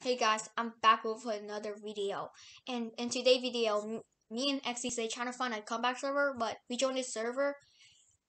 Hey guys, I'm back with another video. And in today's video, me and XCC trying to find a comeback server, but we joined this server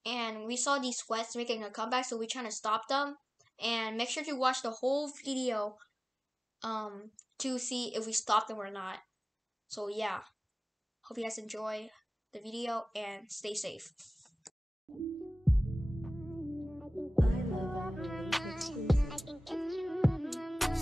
and we saw these sweats making a comeback, so we're trying to stop them. And make sure to watch the whole video um to see if we stop them or not. So yeah. Hope you guys enjoy the video and stay safe.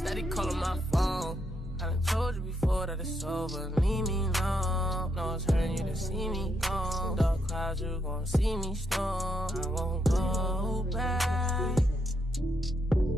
Steady calling my phone. I done told you before that it's over. Leave me alone. No, it's hurting you to see me gone. Dark clouds, you gon' see me storm. I won't go back.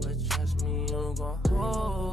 But trust me, you gon' hold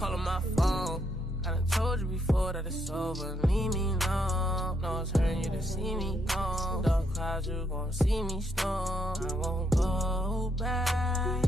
calling my phone. I told you before that it's over. Leave me alone. No, it's hurting you to see me gone. Dark clouds, you gon' see me storm. I won't go back.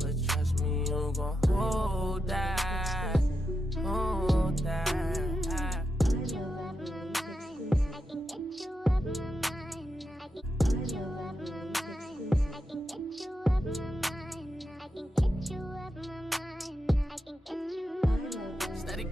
But trust me, you gon' hold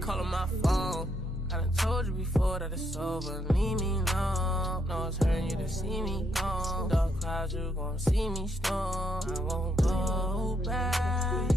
Steady calling my phone. I done told you before that it's over. Leave me alone. No, it's hurting you to see me gone. Dark clouds, you gon' see me storm. I won't go back.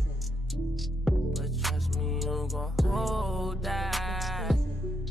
But trust me, you gon' hold that.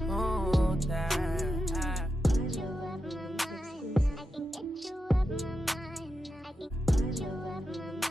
Hold that. Steady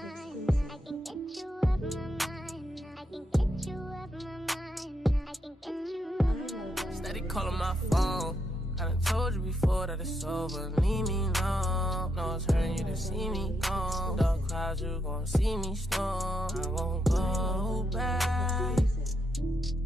before that it's over. Leave me alone. No, it's hurting you to see me gone. Dark clouds, you gon' see me storm. I won't go back.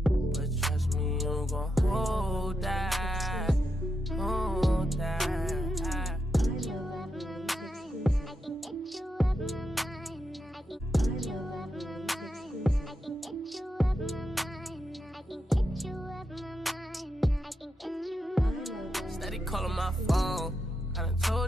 But trust me, you gon'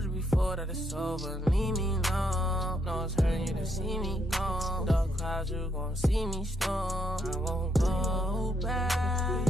told you before that it's over. Leave me alone. No, it's hurting you to see me gone. Dark clouds, you gon' see me storm. I won't go back.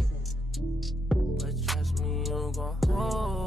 But trust me, you gon' hold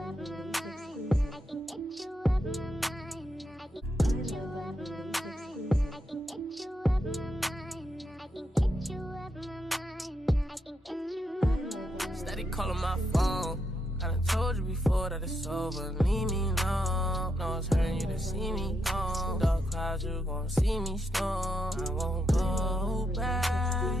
Steady calling my phone. I done told you before that it's over. Leave me alone. No, it's hurting you to see me gone. Dark clouds, you gon' see me storm. I won't go back.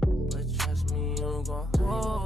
But trust me, you gon' hold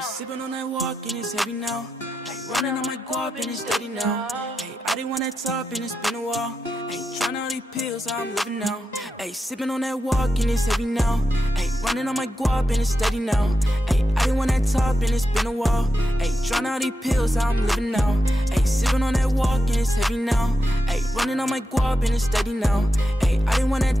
sipping on that walk and it's heavy now. Hey, running on my guap and it's steady now. Hey, I didn't want that top and it's been a while. Hey, trying all these pills, I'm living now. Hey, sipping on that walk and it's heavy now. Hey, running on my guap and it's steady now. Hey, I didn't want that top and it's been a while. Hey, trying all these pills, I'm living now. Hey, sipping on that walk and it's heavy now. Hey, running on my guap and it's steady now. Hey, I didn't want that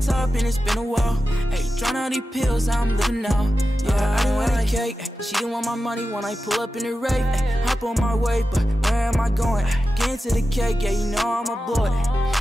top and it's been a while. Hey, trying all these pills, I'm living now. I didn't want that cake. She didn't want my money when I pull up in the rave. Hop on my way, but where am I going? Get into the cake, yeah, you know I'm a boy.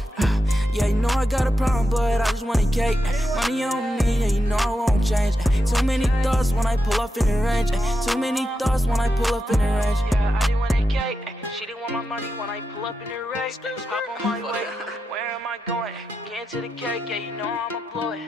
Yeah, you know I got a problem, but I just want a cake. Money on me, yeah, you know I won't change. Too many thoughts when I pull up in the range. Too many thoughts when I pull up in the range. Yeah, I didn't want a cake. She didn't want my money when I pull up in the range. Hop on my way. Where am I going? Get into the cake, yeah, you know I'ma blow it.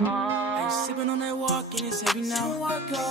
Uh, hey, sipping on that walk and it's heavy now.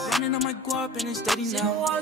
Running on my guap and it's steady now. I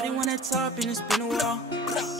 didn't want that top and it's been a while.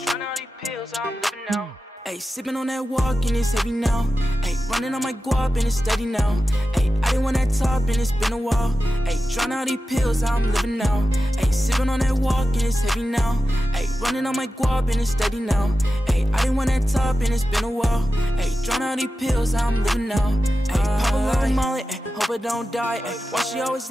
Trying all these pills, I'm living now. Hey, sipping on that walk and it's heavy now. Hey, running on my guap and it's steady now. Hey, I didn't want that top and it's been a while. Hey, trying out these pills, how I'm living now. Hey, sipping on that walk and it's heavy now. Hey, running on my guap and it's steady now. Hey, I didn't want that top and it's been a while. Hey, trying out these pills, how I'm living now. Hey, pop a little molly, ay, hope I don't die. Ay, why she always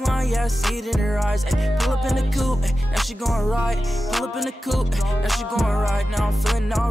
lying? Yeah, I see it in her eyes. Ay, pull up in the coupe, ay, now she going right. Pull up in the coupe, ay, now she going right. Now I'm feeling alright.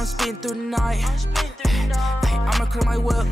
I'm speeding through the night. Hey, I'ma clear my whip.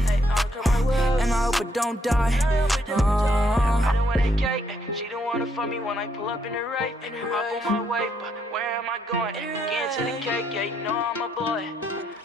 And I hope it don't die. Uh, I don't want that cake. She don't wanna fuck me when I pull up in the right. Up on my way, but where am I going? Get to the cake, yeah, you know I'm a boy.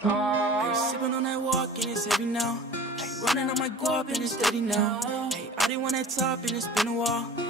Hey, sipping on that walk and it's heavy now. Hey, running on my guap and it's steady now. Hey, I didn't want that top and it's been a while.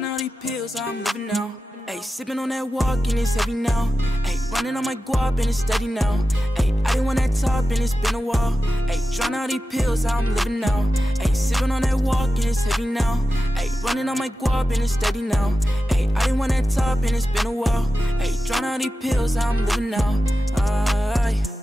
Trying out these pills, I'm living now. Hey, sipping on that walk and it's heavy now. Hey, running on my guap and it's steady now. Hey, I didn't want that top and it's been a while. Hey, trying out these pills, I'm living now. Hey, sipping on that walk and it's heavy now. Hey, running on my guap and it's steady now. Hey, I didn't want that top and it's been a while. Hey, trying out these pills, I'm living now. Aye.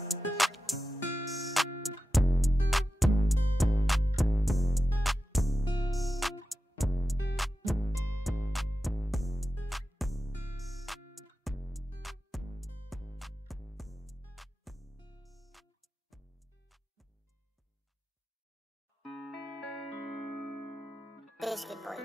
Biscuit Boy.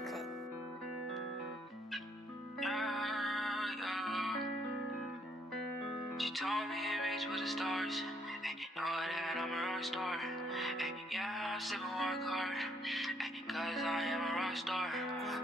She told me it reach for the stars. Know that I'm a rock star. Yeah, sip hard. Cause I am a.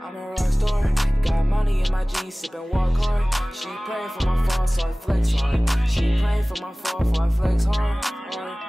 I'm a got money in my jeans, sippin' walk hard. She praying for my fall, so I flex hard. She praying for my fall, so I flex hard. hard.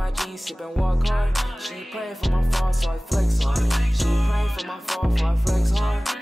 My jeans, sippin' walk hard. She praying for my fall, so I flex hard. She praying for my fall, so I flex hard.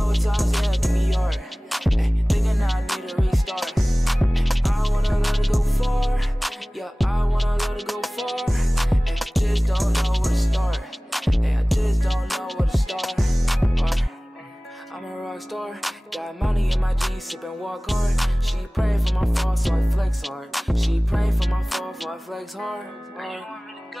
Jeans, sippin' walk hard. She praying for my fall, so I flex hard. She praying for my fall, so I flex hard. You hard. want me to go?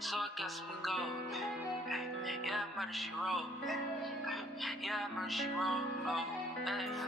So I guess we go. Yeah, murder she wrote. Yeah, murder she. Oh.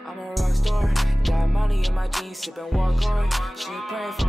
I'm a rock star. Got money in my jeans, sippin' walk hard. She praying for my